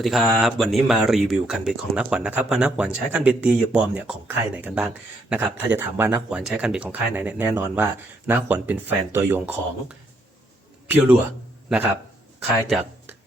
วัสดีครับวันนี้มารีวิวคันเบ็ดของนักขวัญนะครับว่านักขวัญใช้คันเบ็ดตีเหยื่อปอมเนี่ยของค่ายไหนกันบ้างนะครับถ้าจะถามว่านักขวัญใช้คันเบ็ดของค่ายไหนเนี่ยแน่นอนว่านักขวัญเป็นแฟนตัวยงของเพียวลัวนะครับค่ายจาก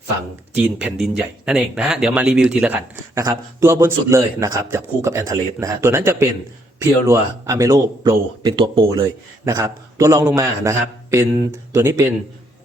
ฝั่งจีนแผ่นดินใหญ่นั่นเองนะฮะเดี๋ยวมารีวิวทีละคันนะครับตัวบนสุดเลยนะครับจับคู่กับแอนเทเลสนะฮะตัวนั้นจะเป็นเพียวลัวอเมโลโปรเป็นตัวโปรเลยนะครับตัวรองลงมานะครับเป็นตัวนี้เป็น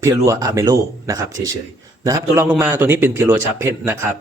เพียวลัวอเมโลนะครับเฉย นะครับตัวรองลงมาตัวนี้เป็นเพียโรชาเพนนะครับ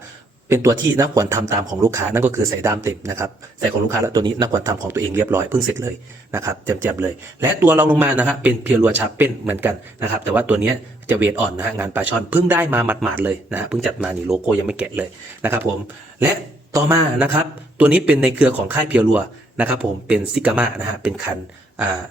เป็นตัวที่นักขวัญทำตามของลูกค้านั่นก็คือใส่ด้ามเต็มนะครับใส่ของลูกค้าแล้วตัวนี้นักขวัญทำของตัวเองเรียบร้อยเพิ่งเสร็จเลยนะครับแจ่มๆเลย และตัวรองลงมานะครับเป็นเพียโรชาเพนเหมือนกันนะครับแต่ว่าตัวนี้จะเวทอ่อนนะฮะงานปลาช่อนเพิ่งได้มาหมาดๆเลยนะฮะเพิ่งจัดมานี่โลโก้ยังไม่แกะเลยนะครับผมและต่อมานะครับตัวนี้เป็นในเครือของค่ายเพียรัวนะครับผมเป็นซิกามานะฮะเป็นคันอ่า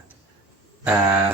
อ่า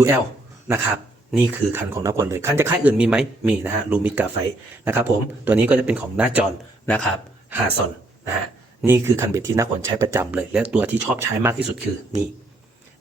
UL นะครับ นี่คือคันของนักกวนเลย คันจะค่ายอื่นมีไหมมีนะฮะลูมิกาไฟนะครับผมตัวนี้ก็จะเป็นของหน้าจอนนะครับฮาซอนนะฮะนี่คือคันเบ็ดที่นักกวนใช้ประจำเลย และตัวที่ชอบใช้มากที่สุดคือนี่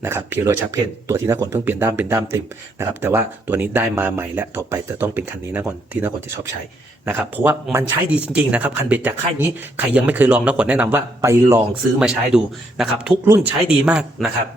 นะครับเพียโรชักเพนตัวที่นักกวนเพิ่งเปลี่ยนด้ามเป็นด้ามเต็มนะครับแต่ว่าตัวนี้ได้มาใหม่และต่อไปจะต้องเป็นคันนี้นักกวนที่นักกวนจะชอบใช้นะครับเพราะว่ามันใช้ดีจริงๆนะครับคันเบ็ดจากค่ายนี้ใครยังไม่เคยลองนักกวนแนะนำว่าไปลองซื้อมาใช้ดูนะครับทุกรุ่นใช้ดีมากนะครับ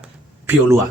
เพียวรัว